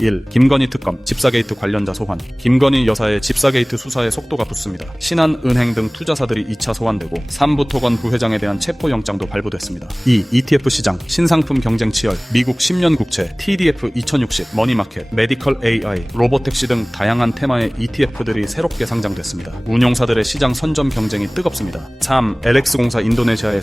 1. 김건희 특검 집사게이트 관련자 소환 김건희 여사의 집사게이트 수사의 속도가 붙습니다. 신한은행 등 투자사들이 2차 소환되고 삼부토건 부회장에 대한 체포영장도 발부됐습니다. 2. ETF 시장 신상품 경쟁 치열 미국 10년 국채 TDF 2060 머니마켓 메디컬 AI 로보택시 등 다양한 테마의 ETF들이 새롭게 상장됐습니다. 운용사들의 시장 선점 경쟁이 뜨겁습니다. 3. LX공사 인도네시아의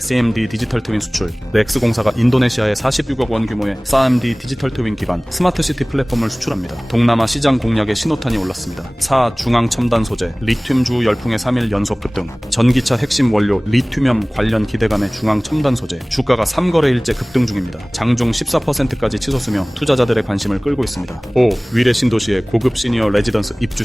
CMD 디지털 트윈 수출 렉스공사가 인도네시아에 46억 원 규모의 SAMD 디지털 트윈 기반 스마트시티 플랫폼을 수출합니다. 동남아 시장 공략에 신호탄이 올랐습니다. 4. 중앙 첨단 소재 리튬 주 열풍의 3일 연속 급등 전기차 핵심 원료 리튬염 관련 기대감의 중앙 첨단 소재 주가가 3거래일째 급등 중입니다. 장중 14%까지 치솟으며 투자자들의 관심을 끌고 있습니다. 5. 위례 신도시의 고급 시니어 레지던스 입주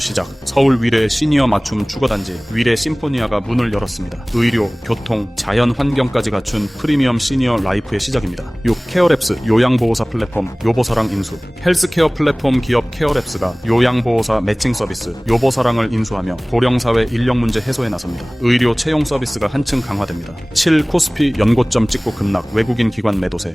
시작 서울 위례 시니어 맞춤 주거단지 위례 심포니아가 문을 열었습니다. 의료, 교통, 자연 환경까지 갖춘 프리미엄 시니어 라이프의 시작입니다. 6. 케어랩스 요양보호사 플랫폼 요보사랑 인수 헬스케어 플랫폼 기업 케어랩스가 요양보호사 매칭 서비스 요보사랑을 인수하며 고령사회 인력 문제 해소에 나섭니다. 의료 채용 서비스가 한층 강화됩니다. 7. 코스피 연고점 찍고 급락 외국인 기관 매도세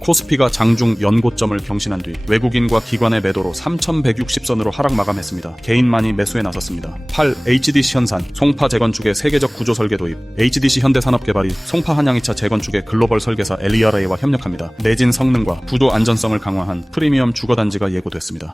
코스피가 장중 연고점을 경신한 뒤 외국인과 기관의 매도로 3160선으로 하락 마감했습니다. 개인만이 매수에 나섰습니다. 8. HDC 현산 송파 재건축의 세계적 구조 설계 도입 HDC 현대산업개발이 송파 한양이차 재건축의 글로벌 설계사 LERA와 협력합니다. 내진 성능과 구조 안전성을 강화한 프리미엄 주거단지가 예고됐습니다.